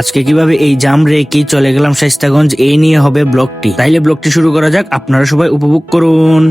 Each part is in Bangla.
আজকে কীভাবে এই জাম রেখে চলে গেলাম শাইস্তাগঞ্জ এই নিয়ে হবে ব্লকটি তাইলে ব্লকটি শুরু করা যাক, আপনারা সবাই উপভোগ করুন।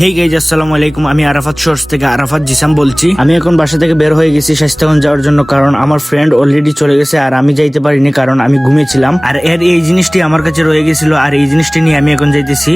হেই গাইজ আসসালামু আলাইকুম। আমি আরাফাত শর্টস থেকে আরাফাত জিসাম বলছি। আমি এখন বাসা থেকে বের হয়ে গেছি স্বাস্থ্যগঞ্জ যাওয়ার জন্য কারণ আমার ফ্রেন্ড অলরেডি চলে গেছে আর আমি যাইতে পারিনি কারণ আমি ঘুমিয়েছিলাম। আর এর এই জিনিসটি আমার কাছে রয়ে গেছিল আর এই জিনিসটি নিয়ে আমি এখন যাইতেছি।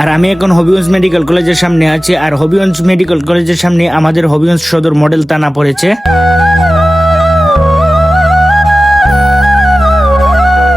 আর আমি এখন হবিগঞ্জ মেডিকেল কলেজের সামনে আছি। আর হবিগঞ্জ মেডিকেল কলেজের সামনে আমাদের হবিগঞ্জ সদর মডেল থানা পড়েছে।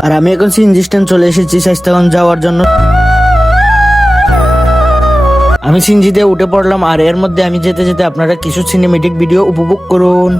আর আমি এখন সিএনজি স্ট্যান্ড চলে এসেছি স্বাস্থ্যগঞ্জ যাওয়ার জন্য। আমি সিনজিতে উঠে পড়লাম আর এর মধ্যে আমি যেতে যেতে আপনারা কিছু সিনেমেটিক ভিডিও উপভোগ করুন।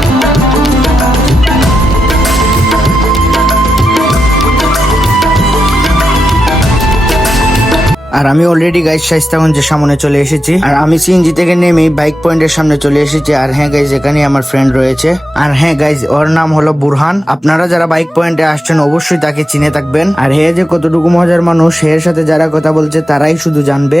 আর আমি অলরেডি গাইজ শাইস্তাগঞ্জের সামনে চলে এসেছি। আর আমি সিএনজি থেকে নেমে বাইক পয়েন্টের সামনে চলে এসেছি। আর হ্যাঁ গাইজ এখানে আমার ফ্রেন্ড রয়েছে। আর হ্যাঁ গাইজ ওর নাম হলো বুরহান। আপনারা যারা বাইক পয়েন্টে আসছেন, অবশ্যই তাকে চিনে থাকবেন। আর হে যে কতটুকু মজার মানুষ এর সাথে যারা কথা বলছে, তারাই শুধু জানবে।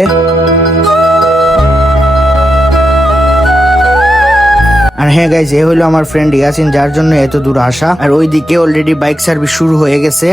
আর হ্যাঁ গাইজ এ হলো আমার ফ্রেন্ড ইয়াসিন, যার জন্য এত দূর আসা। আর ওইদিকে অলরেডি বাইক সার্ভিস শুরু হয়ে গেছে।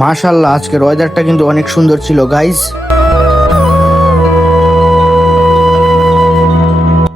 মাশাল্লাহ আজকের ওয়েদারটা কিন্তু অনেক সুন্দর ছিল গাইজ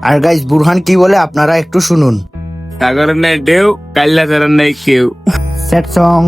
আর গাইজ বুরহান কি বলে আপনারা একটু শুনুন। সাগরের নাই ঢেউ কাল্লা তারার নাই কেউ সেট সং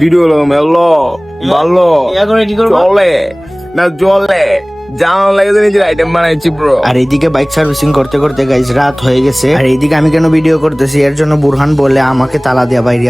ভিডিও মেলো ভালো চলে না জলে জানা লাগে নিজের আইটেম বানাইছি ব্রো আর এইদিকে বাইক সার্ভিসিং করতে করতে গাইজ রাত হয়ে গেছে। আর এইদিকে আমি কেন ভিডিও করতেছি? এর জন্য বুরহান বলে আমাকে তালা দেয়া বাইরে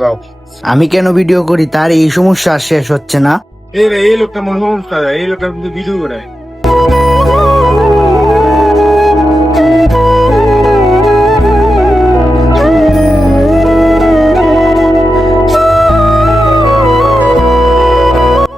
যাও আমি কেন ভিডিও করি? তার এই সমস্যা আর শেষ হচ্ছে না। এই লোকটা মনে সমস্যা এই লোকটা ভিডিও করে।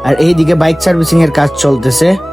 আর এইদিকে বাইক সার্ভিসিং এর কাজ চলতেছে।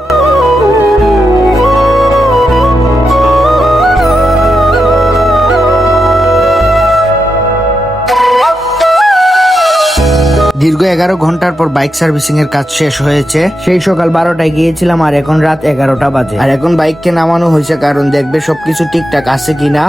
দীর্ঘ এগারো ঘণ্টার পর বাইক সার্ভিসিং এর কাজ শেষ হয়েছে। সেই সকাল বারোটায় গিয়েছিলাম আর এখন রাত এগারোটা বাজে। আর এখন বাইককে নামানো হয়েছে কারণ দেখবে সবকিছু ঠিকঠাক আছে কিনা।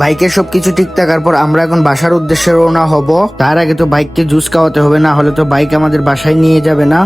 বাইকের সবকিছু ঠিক থাকার পর আমরা এখন বাসার উদ্দেশ্যে রওনা হব। তার আগে তো বাইককে জুস খাওয়াতে হবে, না হলে তো বাইক আমাদের বাসায় নিয়ে যাবে না।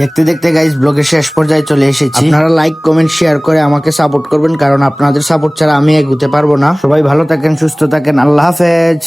দেখতে দেখতে গাইজ ব্লগের শেষ পর্যায়ে চলে এসেছি। আপনারা লাইক কমেন্ট শেয়ার করে আমাকে সাপোর্ট করবেন, কারণ আপনাদের সাপোর্ট ছাড়া আমি এগুতে পারব না। সবাই ভালো থাকেন, সুস্থ থাকেন। আল্লাহ হাফেজ।